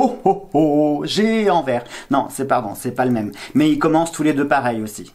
ho ho ho, j'ai en vert. Non, c'est pardon, c'est pas le même. Mais ils commencent tous les deux pareil aussi.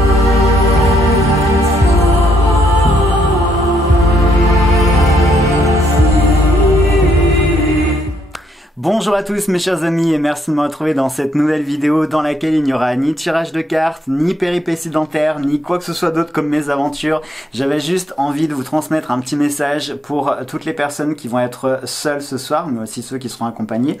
Bonjour à tous mes chers amis et merci de me retrouver dans cette nouvelle vidéo dans laquelle il n'y aura ni tirage de cartes, ni péripéties dentaires, ni quoi que ce soit d'autre comme mes aventures. J'avais juste envie de vous transmettre un petit message pour toutes les personnes qui vont être seules ce soir, mais aussi ceux qui seront accompagnés,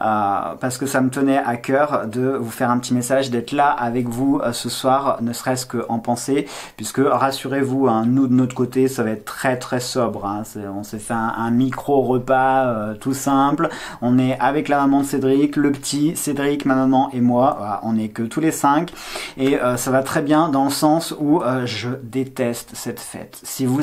euh, parce que ça me tenait à cœur de vous faire un petit message, d'être là avec vous euh, ce soir, ne serait-ce qu'en pensée, puisque rassurez-vous, hein, nous de notre côté, ça va être très très sobre. Hein. on s'est fait un, micro repas euh, tout simple. On est avec la maman de Cédric, le petit, Cédric, ma maman et moi. on est que tous les cinq. Et euh, ça va très bien dans le sens où euh, je déteste cette fête. Si vous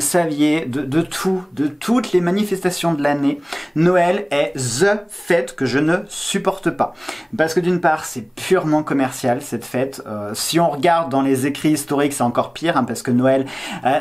saviez de, tout, de toutes les manifestations de l'année, Noël est THE fête que je ne supporte pas. Parce que d'une part, c'est purement commercial cette fête. Euh, si on regarde dans les écrits historiques, c'est encore pire, hein, parce que Noël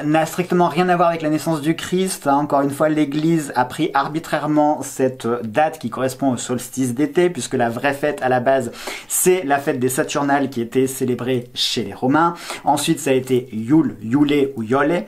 n'a strictement rien à voir avec la naissance du Christ. Hein. Encore une fois, l'Église a pris arbitrairement cette date qui correspond au solstice d'été, puisque la vraie fête à la base, c'est la fête des Saturnales qui était célébrée chez les Romains. Ensuite, ça a été Yule, Yule ou Yole,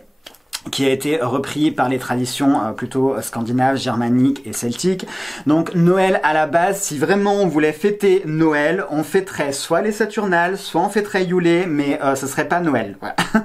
qui a été repris par les traditions euh, plutôt scandinaves, germaniques et celtiques. Donc Noël à la base, si vraiment on voulait fêter Noël, on fêterait soit les Saturnales, soit on fêterait Yule, mais euh, ce serait pas Noël.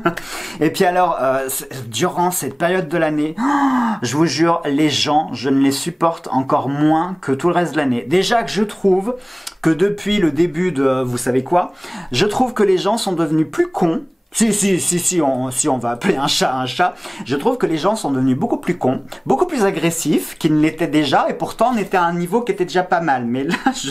et puis alors, euh, durant cette période de l'année, je vous jure, les gens, je ne les supporte encore moins que tout le reste de l'année. Déjà que je trouve que depuis le début de, vous savez quoi, je trouve que les gens sont devenus plus cons si, si, si, si on, si on va appeler un chat un chat, je trouve que les gens sont devenus beaucoup plus cons, beaucoup plus agressifs qu'ils ne l'étaient déjà, et pourtant on était à un niveau qui était déjà pas mal. Mais là, je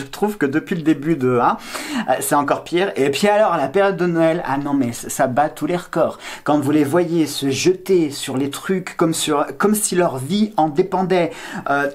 trouve que depuis le début de 1, euh, c'est encore pire. Et puis alors, la période de Noël, ah non mais ça bat tous les records. Quand vous les voyez se jeter sur les trucs comme, sur, comme si leur vie en dépendait, euh,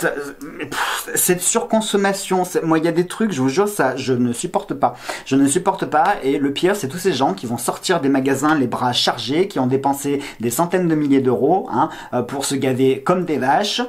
cette surconsommation, moi il y a des trucs, je vous jure, ça, je ne supporte pas. Je ne supporte pas, et le pire, c'est tous ces gens qui vont sortir des magasins les bras chargés, qui ont dépensé des centaines de milliers d'euros hein, euh, pour se gaver comme des vaches.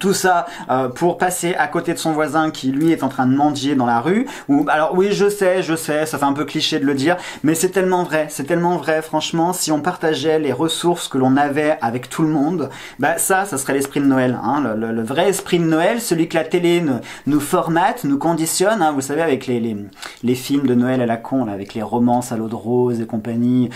Tout ça euh, pour passer à côté de son voisin qui lui est en train de mendier dans la rue. Ou alors oui, je sais, je sais, ça fait un peu cliché de le dire, mais c'est tellement vrai, c'est tellement vrai. Franchement, si on partageait les ressources que l'on avait avec tout le monde, bah ça, ça serait l'esprit de Noël. Hein. Le, vrai esprit de Noël, celui que la télé nous, formate, nous conditionne. Hein. Vous savez, avec les, les, les, films de Noël à la con, là, avec les romances à l'eau de rose et compagnie,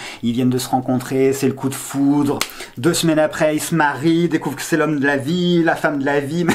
ils viennent de se rencontrer, c'est le coup de foudre. Deux semaines après, ils se marient, découvrent que c'est l'homme de la vie, la femme de la vie. Mais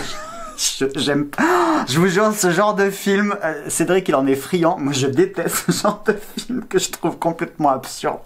j'aime pas. Je vous jure, ce genre de film, euh, Cédric, il en est friand. Moi, je déteste ce genre de film que je trouve complètement absurde.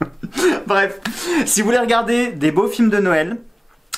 Bref, si vous voulez regarder des beaux films de Noël,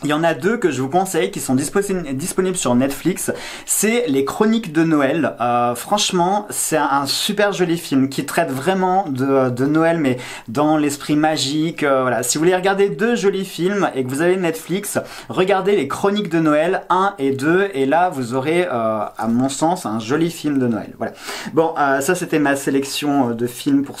il y en a deux que je vous conseille qui sont disponibles sur Netflix. C'est les Chroniques de Noël. Euh, franchement, c'est un super joli film qui traite vraiment de, de Noël, mais dans l'esprit magique. Euh, voilà. Si vous voulez regarder deux jolis films et que vous avez Netflix, regardez les Chroniques de Noël 1 et 2 et là vous aurez, euh, à mon sens, un joli film de Noël. Voilà. Bon, ça c'était ma sélection de films pour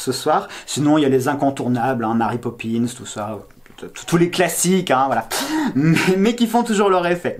ce soir. Sinon, il y a les incontournables, hein, Mary Poppins, tout ça tous les classiques, hein, voilà, mais, qui font toujours leur effet.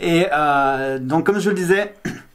Et euh, donc, comme je le disais,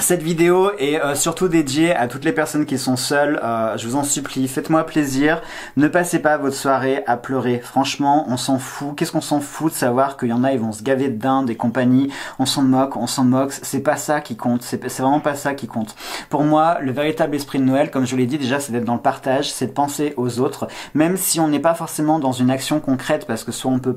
cette vidéo est euh, surtout dédiée à toutes les personnes qui sont seules. Euh, je vous en supplie, faites-moi plaisir. Ne passez pas votre soirée à pleurer. Franchement, on s'en fout. Qu'est-ce qu'on s'en fout de savoir qu'il y en a, ils vont se gaver de dinde et compagnie? On s'en moque, on s'en moque. C'est pas ça qui compte. C'est vraiment pas ça qui compte. Pour moi, le véritable esprit de Noël, comme je l'ai dit déjà, c'est d'être dans le partage, c'est de penser aux autres. Même si on n'est pas forcément dans une action concrète parce que soit on peut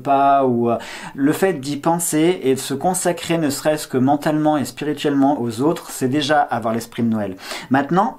pas ou euh, le fait d'y penser et de se consacrer ne serait-ce que mentalement et spirituellement aux autres, c'est déjà avoir l'esprit de Noël. Maintenant,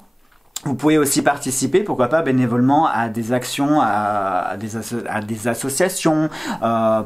vous pouvez aussi participer, pourquoi pas bénévolement, à des actions, à, des, associations, euh,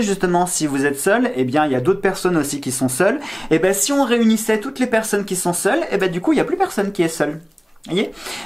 justement si vous êtes seul, eh bien il y a d'autres personnes aussi qui sont seules. Et eh ben si on réunissait toutes les personnes qui sont seules, eh ben du coup il n'y a plus personne qui est seul.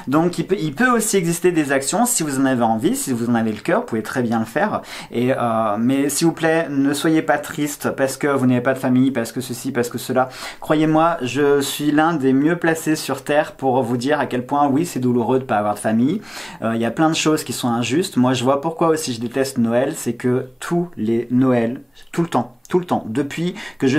Donc il peut, aussi exister des actions si vous en avez envie, si vous en avez le cœur, vous pouvez très bien le faire. Et euh, mais s'il vous plaît, ne soyez pas triste parce que vous n'avez pas de famille, parce que ceci, parce que cela. Croyez-moi, je suis l'un des mieux placés sur terre pour vous dire à quel point oui, c'est douloureux de pas avoir de famille. Euh, il y a plein de choses qui sont injustes. Moi, je vois pourquoi aussi je déteste Noël, c'est que tous les Noëls, tout le temps, tout le temps, depuis que je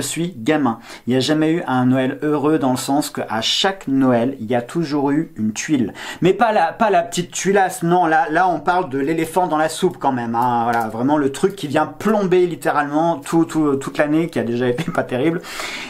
suis gamin. Il n'y a jamais eu un Noël heureux dans le sens qu'à chaque Noël, il y a toujours eu une tuile. Mais pas la, pas la petite tuilasse, non, là, là on parle de l'éléphant dans la soupe quand même. Hein. Voilà, vraiment le truc qui vient plomber littéralement tout, tout, toute l'année, qui a déjà été pas terrible.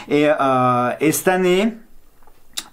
Et, euh, et cette année,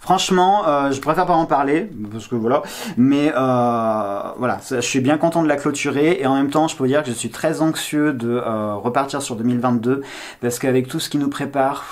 Franchement, euh, je préfère pas en parler parce que voilà. Mais euh, voilà, je suis bien content de la clôturer et en même temps, je peux dire que je suis très anxieux de euh, repartir sur 2022 parce qu'avec tout ce qui nous prépare.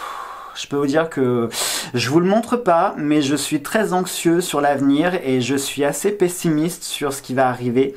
Je peux vous dire que je vous le montre pas, mais je suis très anxieux sur l'avenir et je suis assez pessimiste sur ce qui va arriver.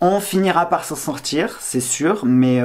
On finira par s'en sortir, c'est sûr, mais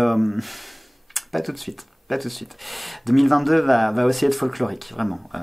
pas tout de suite tout de suite. 2022 va, aussi être folklorique, vraiment. Euh,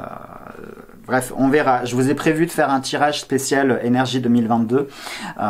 bref, on verra. Je vous ai prévu de faire un tirage spécial énergie 2022. Euh,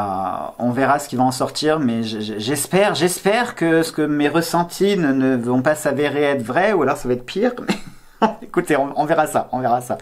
on verra ce qui va en sortir, mais j'espère, j'espère que ce que mes ressentis ne, vont pas s'avérer être vrai, ou alors ça va être pire. Écoutez, on verra ça, on verra ça.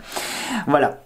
Voilà.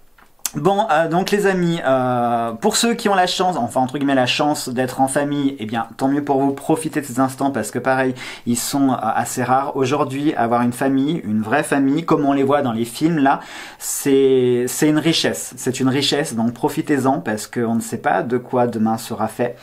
Bon, euh, donc les amis, euh, pour ceux qui ont la chance, enfin entre guillemets la chance d'être en famille, eh bien tant mieux pour vous, profitez de ces instants parce que pareil, ils sont euh, assez rares. Aujourd'hui, avoir une famille, une vraie famille, comme on les voit dans les films là, c'est c'est une richesse, c'est une richesse, donc profitez-en parce qu'on ne sait pas de quoi demain sera fait.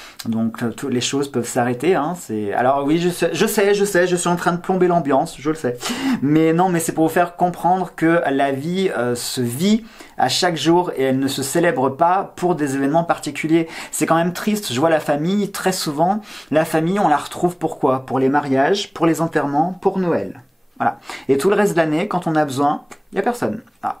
Donc euh, toutes les choses peuvent s'arrêter. Hein, c'est alors oui, je sais, je sais, je sais, je suis en train de plomber l'ambiance, je le sais. Mais non, mais c'est pour vous faire comprendre que la vie euh, se vit à chaque jour et elle ne se célèbre pas pour des événements particuliers. C'est quand même triste. Je vois la famille très souvent. La famille, on la retrouve pourquoi? Pour les mariages, pour les enterrements, pour Noël. Voilà. Et tout le reste de l'année, quand on a besoin, il y a personne. Ah,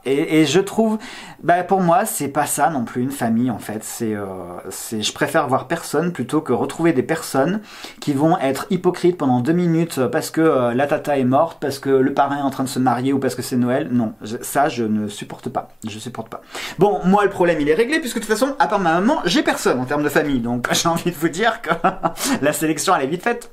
et, je trouve, bah pour moi, c'est pas ça non plus une famille en fait. C'est, euh, c'est, je préfère voir personne plutôt que retrouver des personnes qui vont être hypocrites pendant deux minutes parce que euh, la tata est morte, parce que le parrain est en train de se marier ou parce que c'est Noël. Non, ça je ne supporte pas. Je supporte pas. Bon, moi le problème il est réglé puisque de toute façon, à part ma maman, j'ai personne en termes de famille. Donc j'ai envie de vous dire que la sélection elle est vite faite.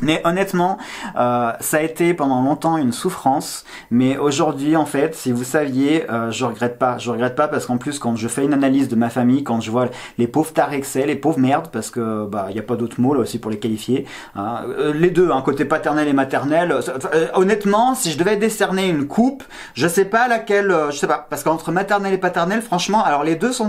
Mais honnêtement, euh, ça a été pendant longtemps une souffrance. Mais aujourd'hui, en fait, si vous saviez, euh, je regrette pas. Je regrette pas parce qu'en plus, quand je fais une analyse de ma famille, quand je vois les pauvres tarexés, les pauvres merdes, parce que bah y a pas d'autres mots là aussi pour les qualifier. Hein. Euh, les deux, hein, côté paternel et maternel. Euh, honnêtement, si je devais décerner une coupe, je sais pas laquelle. je sais pas, parce qu'entre maternel et paternel, franchement, alors les deux sont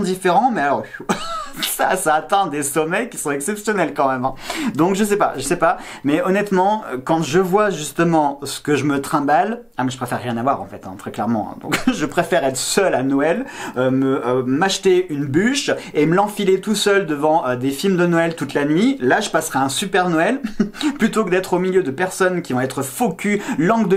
différents, mais alors. ça, ça atteint des sommets qui sont exceptionnels quand même. Hein. Donc je sais pas, je sais pas. Mais honnêtement, quand je vois justement ce que je me trimballe, ah mais je préfère rien avoir en fait, hein, très clairement. Hein. Donc je préfère être seul à Noël, euh, me euh, m'acheter une bûche et me l'enfiler tout seul devant euh, des films de Noël toute la nuit. Là, je passerai un super Noël plutôt que d'être au milieu de personnes qui vont être faux cul, langue de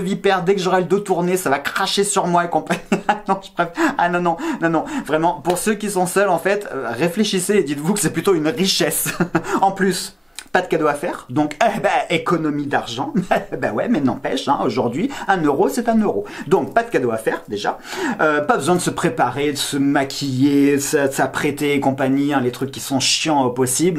vipère. Dès que j'aurai le dos tourné, ça va cracher sur moi et compagnie. ah non, je préfère. Ah non non non non. Vraiment, pour ceux qui sont seuls en fait, réfléchissez et dites-vous que c'est plutôt une richesse. en plus, pas de cadeau à faire, donc eh ben, économie d'argent. ben ouais, mais n'empêche, hein, aujourd'hui, un euro, c'est un euro. Donc pas de cadeau à faire déjà. Euh, pas besoin de se préparer, de se maquiller, de s'apprêter et compagnie, hein, les trucs qui sont chiants au possible.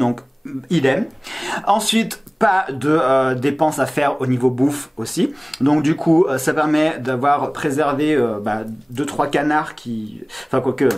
Donc idem. Ensuite, pas de euh, dépenses à faire au niveau bouffe aussi. Donc du coup, euh, ça permet d'avoir préservé euh, bah, deux trois canards qui, enfin quoique.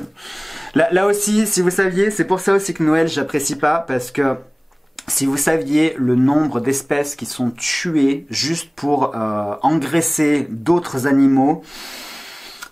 Là, là aussi, si vous saviez, c'est pour ça aussi que Noël j'apprécie pas parce que si vous saviez le nombre d'espèces qui sont tuées juste pour engraisser d'autres animaux,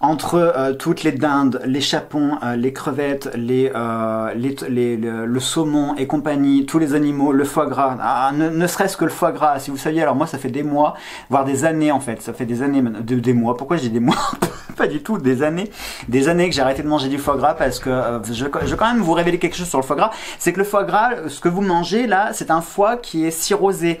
entre euh, toutes les dindes, les chapons, euh, les crevettes, les, euh, les, le, saumon et compagnie, tous les animaux, le foie gras, ah, ne, serait-ce que le foie gras, si vous saviez, alors moi ça fait des mois, voire des années en fait, ça fait des années, de, des mois, pourquoi je dis des mois? Pas du tout, des années, des années que j'ai arrêté de manger du foie gras parce que je, je vais quand même vous révéler quelque chose sur le foie gras, c'est que le foie gras, ce que vous mangez là, c'est un foie qui est cirrosé,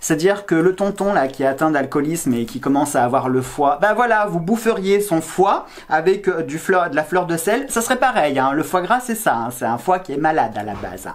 c'est-à-dire que le tonton là qui est atteint d'alcoolisme et qui commence à avoir le foie, ben voilà, vous boufferiez son foie, avec euh, du fleur, de la fleur de sel, ça serait pareil. Hein. Le foie gras, c'est ça. Hein. C'est un foie qui est malade à la base. Hein.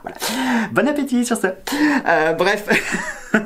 Bon appétit sur ça. Euh, bref.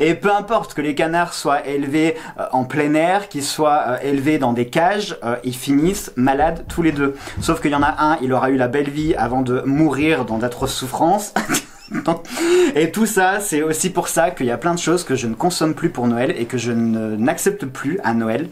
et peu importe que les canards soient élevés euh, en plein air, qu'ils soient élevés dans des cages, ils finissent malades tous les deux. Sauf qu'il y en a un, il aura eu la belle vie avant de mourir dans d'atroces souffrances. et tout ça, c'est aussi pour ça qu'il y a plein de choses que je ne consomme plus pour Noël et que je n'accepte plus à Noël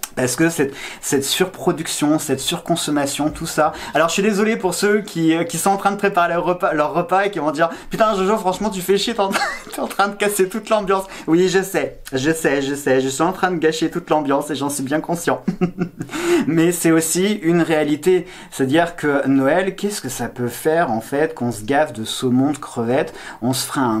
parce que cette, cette surproduction, cette surconsommation, tout ça. Alors je suis désolé pour ceux qui, euh, qui sont en train de préparer leur repas, leur repas et qui vont dire Putain Jojo franchement tu fais chier, t'es en, en, train de casser toute l'ambiance. Oui je sais, je sais, je sais, je suis en train de gâcher toute l'ambiance et j'en suis bien conscient. Mais c'est aussi une réalité. C'est-à-dire que Noël, qu'est-ce que ça peut faire en fait qu'on se gave de saumon, de crevettes, on se fera un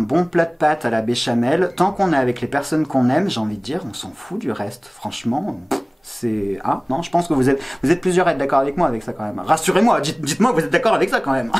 bon plat de pâtes à la béchamel. Tant qu'on est avec les personnes qu'on aime, j'ai envie de dire, on s'en fout du reste. Franchement c'est ah non je pense que vous êtes vous êtes plusieurs à être d'accord avec moi avec ça quand même. Rassurez-moi dites, moi que vous êtes d'accord avec ça quand même.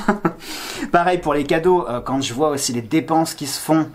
Pareil pour les cadeaux euh, quand je vois aussi les dépenses qui se font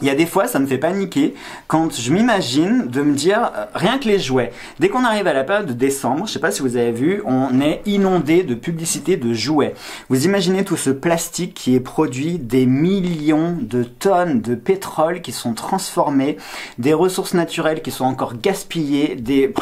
il y a des fois, ça me fait paniquer quand je m'imagine de me dire euh, rien que les jouets. Dès qu'on arrive à la période de décembre, je sais pas si vous avez vu, on est inondé de publicités de jouets. Vous imaginez tout ce plastique qui est produit, des millions de tonnes de pétrole qui sont transformés, des ressources naturelles qui sont encore gaspillées, des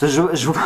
je, je...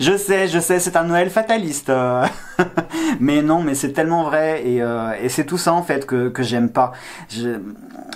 Je sais, je sais, c'est un Noël fataliste. Euh. mais non, mais c'est tellement vrai et, euh, c'est tout ça en fait que, j'aime pas.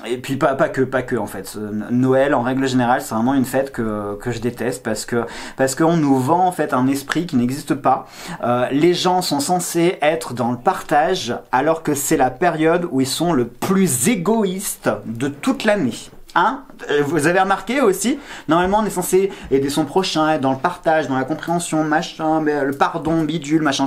Et puis pas, pas que, pas que en fait. Noël en règle générale, c'est vraiment une fête que, que je déteste parce que parce qu'on nous vend en fait un esprit qui n'existe pas. Euh, les gens sont censés être dans le partage alors que c'est la période où ils sont le plus égoïstes de toute l'année. Hein euh, vous avez remarqué aussi, normalement on est censé aider son prochain, être dans le partage, dans la compréhension, machin, mais le pardon, bidule, machin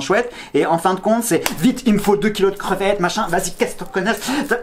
chouette. Et en fin de compte, c'est vite, il me faut 2 kilos de crevettes, machin, vas-y, qu'est-ce que tu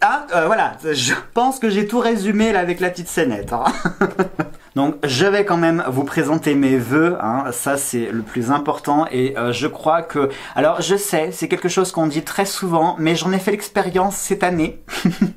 Ah, euh, voilà, je pense que j'ai tout résumé là avec la petite scénette. Hein. Donc je vais quand même vous présenter mes vœux, hein. ça c'est le plus important et euh, je crois que... Alors je sais, c'est quelque chose qu'on dit très souvent, mais j'en ai fait l'expérience cette année.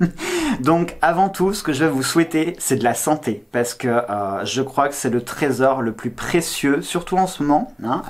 Donc avant tout, ce que je vais vous souhaiter, c'est de la santé, parce que euh, je crois que c'est le trésor le plus précieux, surtout en ce moment. Hein.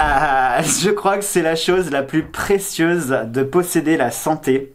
Euh, je crois que c'est la chose la plus précieuse de posséder la santé.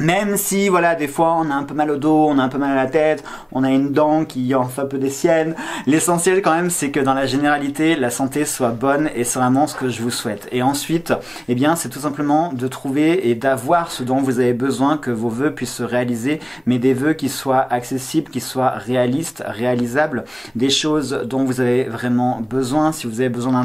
Même si, voilà, des fois, on a un peu mal au dos, on a un peu mal à la tête, on a une dent qui en fait peu des siennes. L'essentiel, quand même, c'est que dans la généralité, la santé soit bonne et c'est vraiment ce que je vous souhaite. Et ensuite, eh bien, c'est tout simplement de trouver et d'avoir ce dont vous avez besoin, que vos vœux puissent se réaliser, mais des vœux qui soient accessibles, qui soient réalistes, réalisables, des choses dont vous avez vraiment besoin. Si vous avez besoin d'un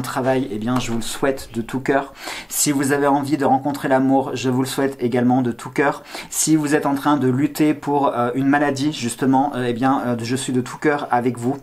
travail, eh bien, je vous le souhaite de tout cœur. Si vous avez envie de rencontrer l'amour, je vous le souhaite également de tout cœur. Si vous êtes en train de lutter pour euh, une maladie, justement, euh, eh bien, euh, je suis de tout cœur avec vous.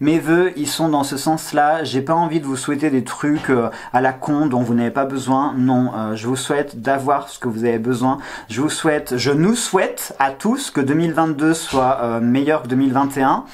Mes vœux, ils sont dans ce sens-là. J'ai pas envie de vous souhaiter des trucs à la con dont vous n'avez pas besoin. Non, je vous souhaite d'avoir ce que vous avez besoin. Je vous souhaite, je nous souhaite à tous que 2022 soit meilleur que 2021.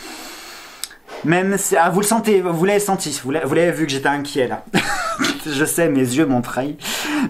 Même si, ah, vous le sentez, vous l'avez senti, vous l'avez vu que j'étais inquiet là. je sais, mes yeux m'ont trahi.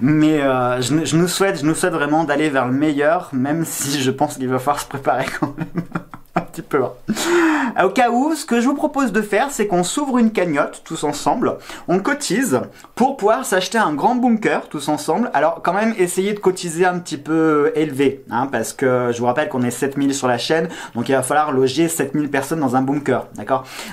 Mais euh, je, je, nous souhaite, je nous souhaite vraiment d'aller vers le meilleur, même si je pense qu'il va falloir se préparer quand même petit peu. Hein. Au cas où, ce que je vous propose de faire, c'est qu'on s'ouvre une cagnotte tous ensemble, on cotise pour pouvoir s'acheter un grand bunker tous ensemble. Alors quand même, essayez de cotiser un petit peu élevé, hein, parce que je vous rappelle qu'on est 7000 sur la chaîne, donc il va falloir loger 7000 personnes dans un bunker, d'accord?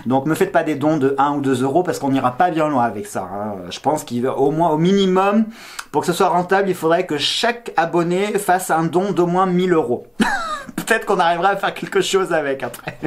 Donc me faites pas des dons de 1 ou 2 euros, parce qu'on n'ira pas bien loin avec ça. Hein. Je pense qu'au moins, au minimum, pour que ce soit rentable, il faudrait que chaque abonné fasse un don d'au moins 1000 euros. peut-être qu'on arrivera à faire quelque chose avec après.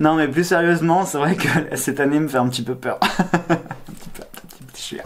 non, mais plus sérieusement, c'est vrai que cette année me fait un petit peu peur. un petit peu, un petit peu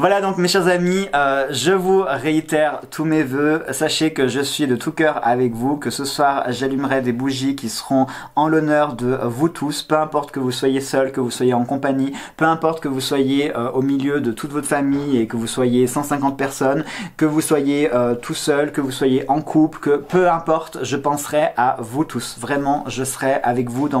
voilà donc mes chers amis, euh, je vous réitère tous mes voeux. Sachez que je suis de tout cœur avec vous, que ce soir j'allumerai des bougies qui seront en l'honneur de vous tous, peu importe que vous soyez seul, que vous soyez en compagnie, peu importe que vous soyez euh, au milieu de toute votre famille et que vous soyez 150 personnes, que vous soyez euh, tout seul, que vous soyez en couple, que peu importe, je penserai à vous tous. Vraiment, je serai avec vous dans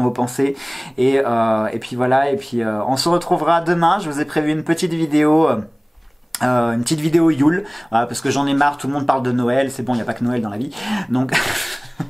vos pensées. Et, et puis voilà, et puis on se retrouvera demain. Je vous ai prévu une petite vidéo euh, une petite vidéo Yule, parce que j'en ai marre, tout le monde parle de Noël, c'est bon, il n'y a pas que Noël dans la vie. Donc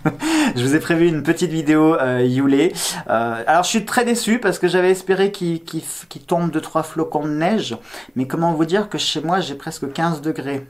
je vous ai prévu une petite vidéo euh. Euh, alors je suis très déçu parce que j'avais espéré qu'il tombe de trois flocons de neige. Mais comment vous dire que chez moi j'ai presque 15 degrés.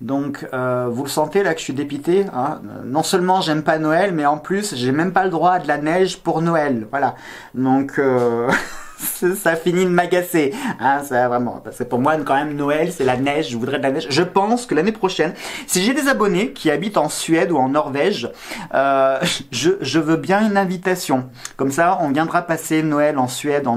Donc euh, vous le sentez là que je suis dépité. Hein non seulement j'aime pas Noël, mais en plus j'ai même pas le droit à de la neige pour Noël. Voilà. Donc... Ça finit de m'agacer. Hein, ça vraiment. Parce que pour moi, quand même, Noël, c'est la neige. Je voudrais de la neige. Je pense que l'année prochaine, si j'ai des abonnés qui habitent en Suède ou en Norvège, euh, je, je veux bien une invitation. Comme ça, on viendra passer Noël en Suède, en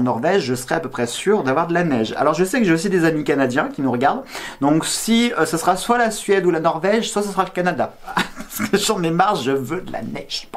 Norvège. Je serai à peu près sûr d'avoir de la neige. Alors, je sais que j'ai aussi des amis canadiens qui nous regardent. Donc, si euh, ce sera soit la Suède ou la Norvège, soit ce sera le Canada. Parce que j'en ai marre, je veux de la neige.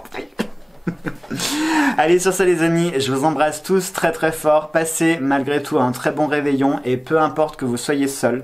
Allez sur ça les amis, je vous embrasse tous très très fort. Passez malgré tout un très bon réveillon et peu importe que vous soyez seul,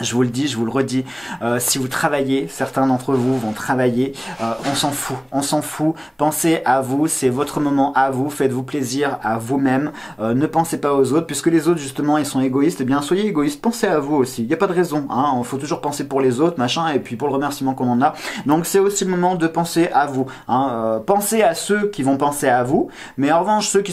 je vous le dis, je vous le redis, euh, si vous travaillez, certains d'entre vous vont travailler, euh, on s'en fout, on s'en fout. Pensez à vous, c'est votre moment à vous, faites-vous plaisir à vous-même, euh, ne pensez pas aux autres, puisque les autres justement ils sont égoïstes, eh bien soyez égoïstes, pensez à vous aussi, il n'y a pas de raison, hein, il faut toujours penser pour les autres, machin, et puis pour le remerciement qu'on en a. Donc c'est aussi le moment de penser à vous. Hein, pensez à ceux qui vont penser à vous, mais en revanche ceux qui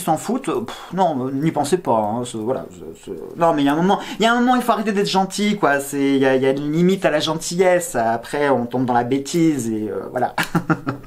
s'en foutent, non, n'y pensez pas. Hein, voilà, non mais il y a un moment, il y a un moment il faut arrêter d'être gentil, quoi il y a, une limite à la gentillesse. Après, on tombe dans la bêtise et euh, voilà.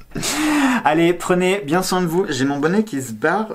Allez, prenez bien soin de vous. J'ai mon bonnet qui se barre.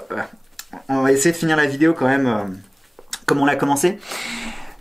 On va essayer de finir la vidéo quand même euh, comme on l'a commencé.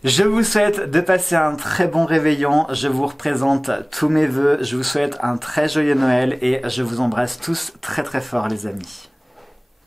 Je vous souhaite de passer un très bon réveillon. Je vous représente tous mes voeux. Je vous souhaite un très joyeux Noël et je vous embrasse tous très très fort les amis.